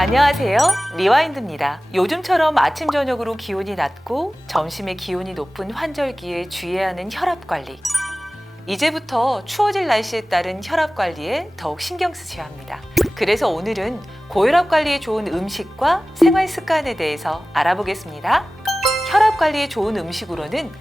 안녕하세요. 리와인드입니다. 요즘처럼 아침, 저녁으로 기온이 낮고 점심에 기온이 높은 환절기에 주의해야 하는 혈압 관리. 이제부터 추워질 날씨에 따른 혈압 관리에 더욱 신경 쓰셔야 합니다. 그래서 오늘은 고혈압 관리에 좋은 음식과 생활 습관에 대해서 알아보겠습니다. 혈압 관리에 좋은 음식으로는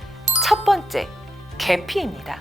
첫 번째, 계피입니다.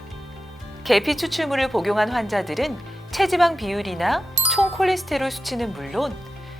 계피 추출물을 복용한 환자들은 체지방 비율이나 총 콜레스테롤 수치는 물론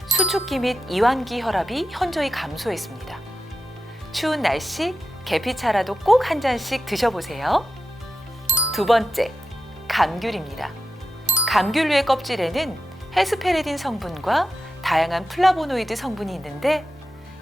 수축기 및 이완기 혈압이 현저히 감소했습니다. 추운 날씨 계피차라도 꼭 한 잔씩 드셔보세요. 두 번째, 감귤입니다. 감귤류의 껍질에는 헤스페레딘 성분과 다양한 플라보노이드 성분이 있는데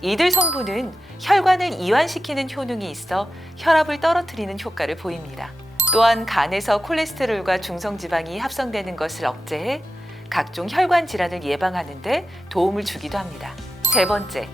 이들 성분은 혈관을 이완시키는 효능이 있어 혈압을 떨어뜨리는 효과를 보입니다. 또한 간에서 콜레스테롤과 중성지방이 합성되는 것을 억제해 각종 혈관 질환을 예방하는데 도움을 주기도 합니다. 세 번째,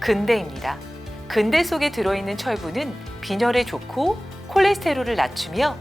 근대입니다. 근대 속에 들어있는 철분은 빈혈에 좋고 콜레스테롤을 낮추며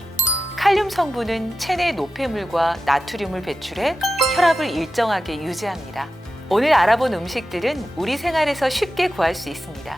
칼륨 성분은 체내 노폐물과 나트륨을 배출해 혈압을 일정하게 유지합니다. 오늘 알아본 음식들은 우리 생활에서 쉽게 구할 수 있습니다.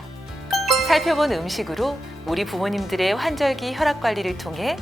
살펴본 음식으로 우리 부모님들의 환절기 혈압 관리를 통해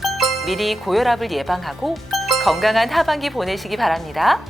미리 고혈압을 예방하고 건강한 하반기 보내시기 바랍니다.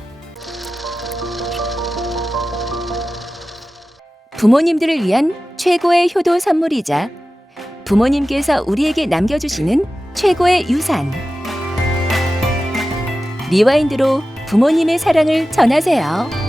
부모님들을 위한 최고의 효도 선물이자 부모님께서 우리에게 남겨주시는 최고의 유산. 리와인드로 부모님의 사랑을 전하세요.